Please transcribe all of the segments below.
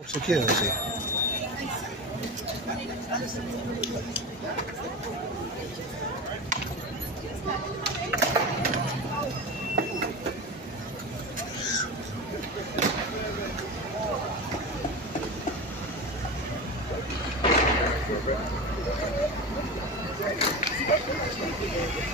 Isso aqui é assim.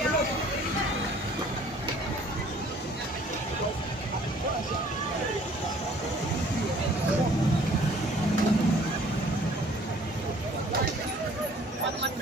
Thank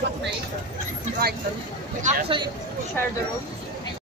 security. Brighton. We actually share the room.